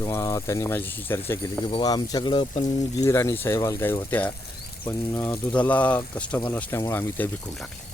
किंवा त्यांनी माझ्याशी चर्चा केली की बाबा आमच्याकडं पण गीर आणि साहेबाल गाई होत्या पण दुधाला कस्टमर नसल्यामुळं आम्ही त्या विकून टाकले.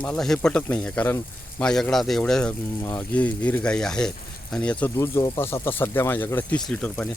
मला हे पटत नाही आहे कारण माझ्याकडं आता एवढ्या गी गीर गाई आहेत आणि याचं दूध जवळपास आता सध्या माझ्याकडे तीस लिटर पाणी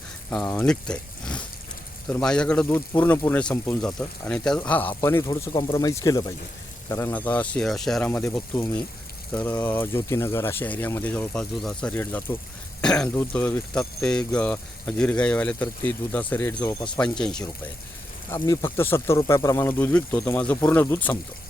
निघतं आहे तर माझ्याकडं दूध पूर्णपणे संपून जातं आणि त्या हां आपणही थोडंसं कॉम्प्रोमाइज केलं पाहिजे. कारण आता शे शहरामध्ये बघतो मी तर ज्योतीनगर ज्योतिनगर अशा एरियामध्ये जवळपास दुधाचा रेट जातो. दूध विकतात ते ग गिरगाईवाले तर ते दुधाचा रेट जवळपास पंच्याऐंशी रुपये. मी फक्त सत्तर रुपयाप्रमाणे दूध विकतो तर माझं पूर्ण दूध संपतं.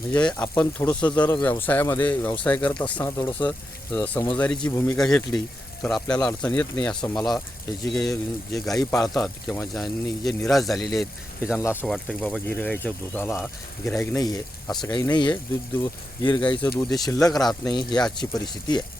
म्हणजे आपण थोडंसं जर व्यवसायामध्ये व्यवसाय करत असताना थोडंसं समजदारीची भूमिका घेतली तर आपल्याला अडचण येत नाही असं मला हे काही जे गायी पाळतात किंवा ज्यांनी जे निराश झालेले आहेत की ज्यांना असं वाटतं की बाबा गिर गाईच्या दुधाला गिराईक नाही आहे असं काही नाही आहे दूध दू गिर गाईचं दूध हे शिल्लक राहत नाही ही आजची परिस्थिती आहे.